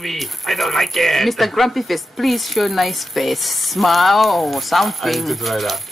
at me. I don't like it. Mr. Grumpy Face, please show a nice face. Smile or something. I need to try that.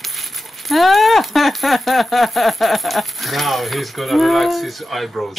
Now he's gonna relax his eyebrows.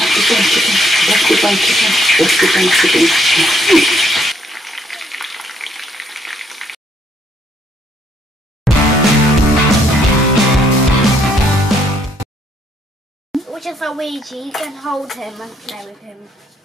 Which is a Ouija. You can hold him and play with him.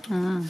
Mm.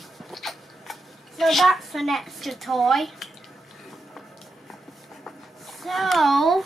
So that's an extra toy. So,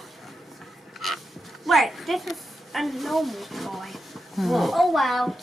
wait, this is a normal toy. Hmm. Oh, oh well.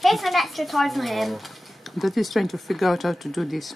Here's an extra toy for him. Oh. Daddy's trying to figure out how to do this.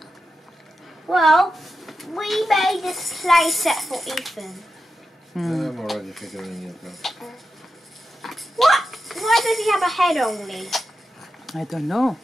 Well, we made this play set for Ethan. Hmm. I'm already figuring it out. What? Why does he have a head only? I don't know.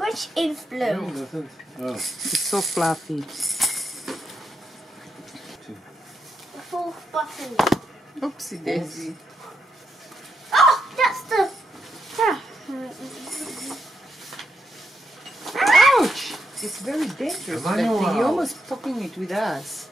Which is blue? doesn't. Oh. It's so fluffy. The fourth button. Oopsie daisy. Oh, that's the. Ah. Ouch! It's very dangerous. Emmanuel. Daddy. You're almost poking it with us.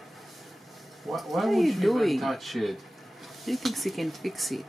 Why, why What are would you you doing? even touch it? He thinks he can fix it.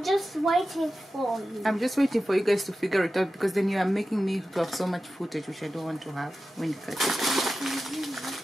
I'm just waiting for you. I'm just waiting for you guys to figure it out because then you are making me to have so much footage which I don't want to have when you cut it.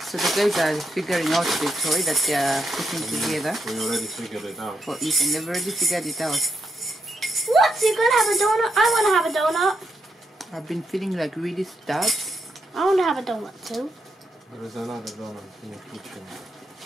So the guys are figuring out the toy that they are putting mm-hmm. together We already figured it out. for Ethan. They've already figured it out. What? You're gonna have a donut? I wanna have a donut. I've been feeling like really stuffed. I wanna have a donut too. There is another donut in the kitchen.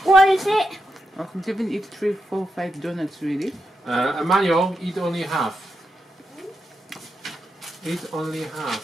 What is it? I could even eat three, four, five donuts really. Uh, Emmanuel, eat only half. Eat only half.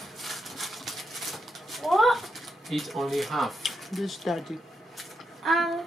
What? Eat only half. This daddy. Um,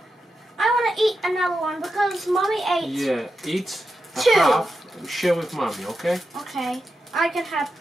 I wanna eat another one because mommy ate. Yeah, eat a Two. half. Share with mommy, okay? Okay, I can have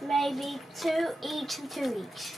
maybe two each and two each.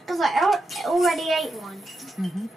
Because I already ate one. Mhm.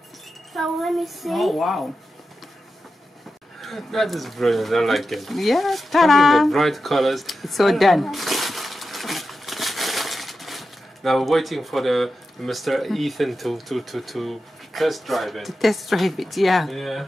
So let me see. Oh wow. That is brilliant. I like it. Yeah, Having the ta-da! bright colors. It's all done. Now we're waiting for the Mr. Ethan to, to, to, to test drive it. To Test drive it, yeah. Yeah,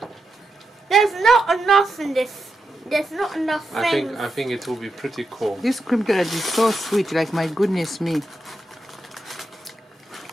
There's not enough in this. There's not enough I things. think I think it will be pretty cool. This cream carrot is so sweet, like my goodness me.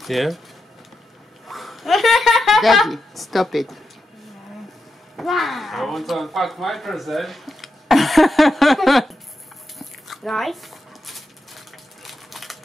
Yeah. Daddy, stop it. Wow. I want to unpack my present. Nice.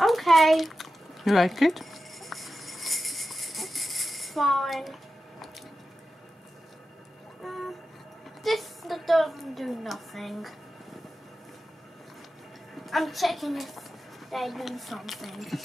Okay, You like it? fine. Mm, this doesn't do nothing. I'm checking if they do something.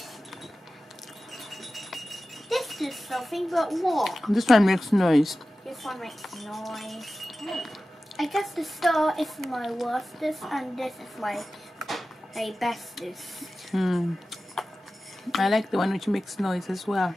This is something, but what? This one makes noise. This one makes noise. I guess the star is my worstest and this is my my bestest. Hmm. I like the one which makes noise as well.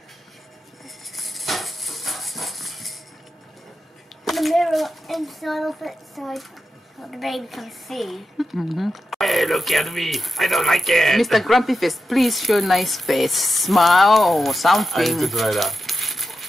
The mirror inside of it so I, so the baby can see. hmm Hey, look at me. I don't like it. Mr. Grumpy Face, please show nice face. Smile or something. I need to something. try that.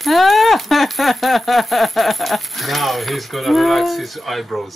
Ah! Now he's gonna relax his eyebrows.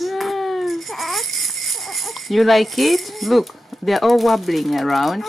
you like it? Look, they're all wobbling around.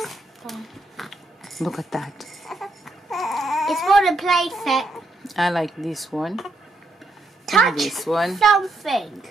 Look at that. It's for the play set. I like this one. And Touch this one. something.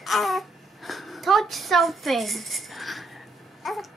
Touch something.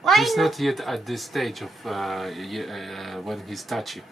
Why He's not? not yet at this stage of uh, uh, when he's touching.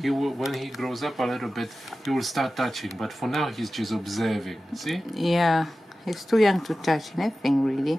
He will, when he grows up a little bit, he will start touching. But for now, he's just observing. See? Yeah, he's too young to touch anything really.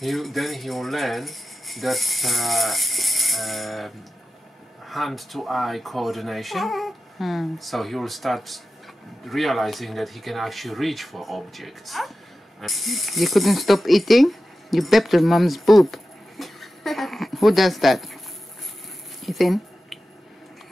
He, then he will learn that uh, um, hand-to-eye coordination. Hmm. So he will start realizing that he can actually reach for objects. You couldn't stop eating? You bepped on mom's boob. Who does that? Ethan?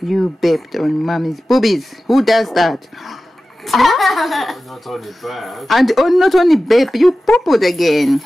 You bepped on mommy's boobies. Who does that? Not only bad. And oh, not only babe, you poopoed again.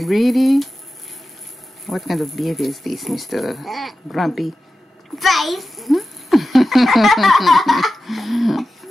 Really? What kind of behavior is this, Mr. Grumpy? Face.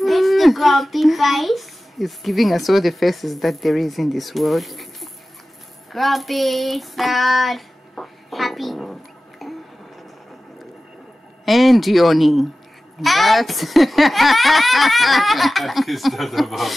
Mr. Grumpy Face. He's giving us all the faces that there is in this world. Grumpy, sad, happy. And yawning. That's it's not about.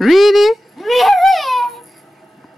really? Really?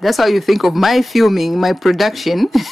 That's how you think of my filming, my production. Ethan.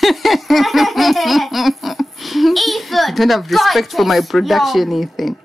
don't have respect for my production, yo. Ethan.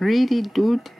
Really, dude?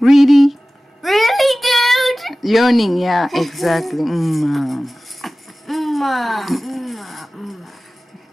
Really? Really, dude? Yawning, yeah, exactly. Mm. Mmm. Mmm.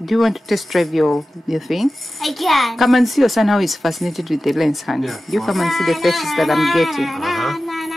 Do you want to test drive your, your thing? I can. Come and see your son how he's fascinated with the lens, honey. Yeah. You come and see the faces that I'm getting. Na, na.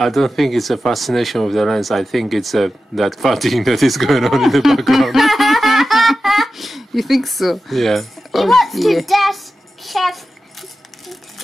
I don't think it's a fascination of the lens. I think it's uh, that farting that is going on in the background. You think so? yeah. He Oh, wants yeah. to dash chef.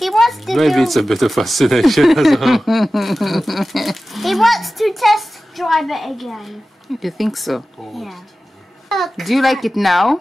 He wants to Maybe do. it's a bit of fascination as well. He wants to test drive it again. Do you think so? Yeah. Look. Do you like it now?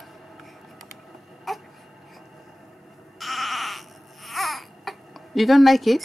You don't like it?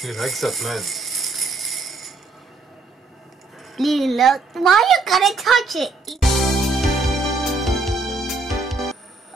He likes that lens. Look. Why are you gonna touch it?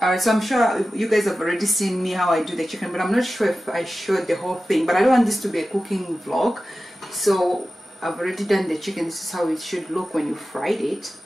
Alright, so I'm sure you guys have already seen me how I do the chicken, but I'm not sure if I showed the whole thing. But I don't want this to be a cooking vlog, so I've already done the chicken. This is how it should look when you fried it.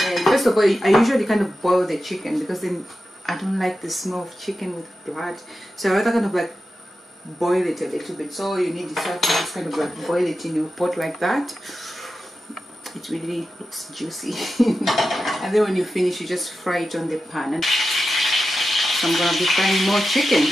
And first of all, I usually kind of boil the chicken because then I don't like the smell of chicken with blood. So I rather kind of like boil it a little bit. So all you need is like just kind of like boil it in your pot like that. It really looks juicy. and then when you finish, you just fry it on the pan. So I'm gonna be frying more chicken.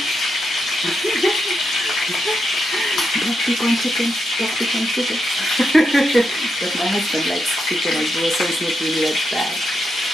Black pecan chicken, black pecan chicken. but my husband likes chicken as well, so it's not really that bad.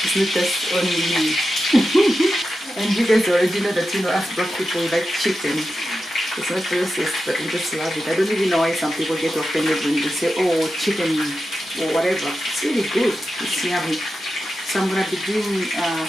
It's not just only me. and you guys already know that you know us black people like chicken. It's not racist, but we just love it. I don't even know why some people get offended when they say, oh, chicken or whatever. It's really good. It's yummy. So I'm gonna be doing uh,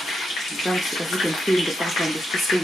drumstick as you can feel in the background. It's just thing.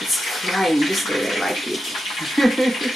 It's flying just the way I like it.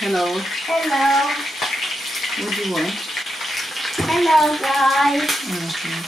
Hello. Hello. What do you want? Hello, guys. Mm-hmm.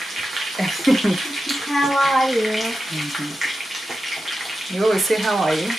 How are you? Mm-hmm. You always say how are you?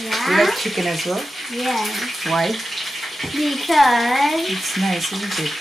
Yeah. You like chicken as well? Yeah. Why? Because It's nice, isn't it?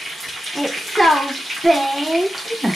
it's so big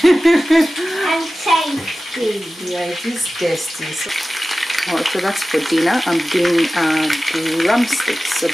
and tasty. Yeah, it is tasty. So, oh, so that's for dinner. I'm doing uh, drumsticks. So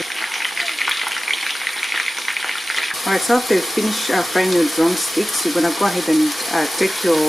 Alright, so after you finish uh, frying your drumsticks, you're gonna go ahead and uh, take your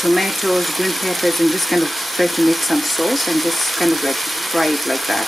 tomatoes, green peppers, and just kind of try to make some sauce and just kind of like fry it like that.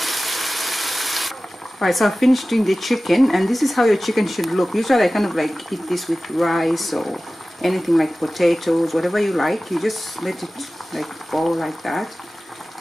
Alright, so I finished doing the chicken, and this is how your chicken should look. Usually, I kind of like eat this with rice or anything like potatoes, whatever you like. You just let it like boil like that,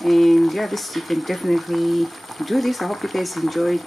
and yeah, this you can definitely do this. I hope you guys enjoyed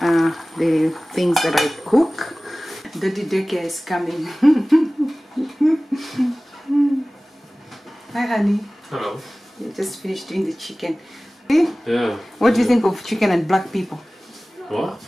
uh, the things that I cook. Daddy daycare is coming. Hi, honey. Hello. You just finished doing the chicken. Yeah. What do you think of chicken and black people? What?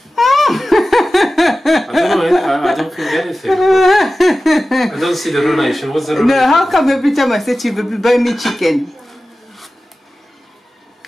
I don't know. I, I don't think anything. I don't see the relation. What's the relation? No, how come every time I say to you, buy me chicken?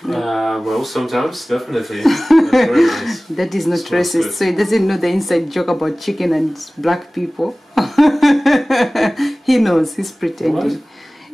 Uh, well, sometimes, definitely. Nice. That is not racist, good. so he doesn't know the inside joke about chicken and black people. he knows, he's pretending.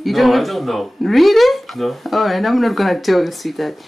You no, don't I know? don't know. Really? No. Alright, I'm not gonna tell you, sweetheart.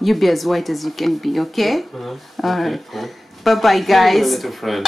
You be as white as you can be, okay? Uh, Alright. okay, cool. Bye bye, My guys. little friend.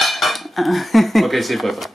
okay, say bye bye.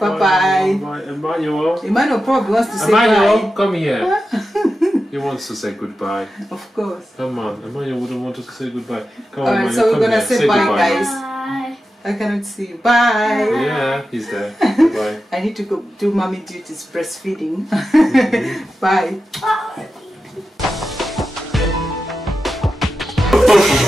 Bye bye. Bye, Emmanuel. Emmanuel probably wants to say Emmanuel, bye. come here. he wants to say goodbye. Of course. Come on, Emmanuel wouldn't want to say goodbye. Come on, Alright, Emmanuel, so we're gonna here. say bye, goodbye. guys. Bye. I cannot see you. Bye. Yeah, he's there. Bye. I need to go do mommy duties breastfeeding. Mm-hmm. Bye.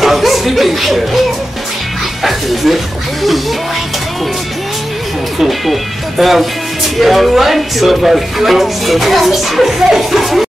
I'm sleeping here. um, Yeah, you want to. so bad. You want to.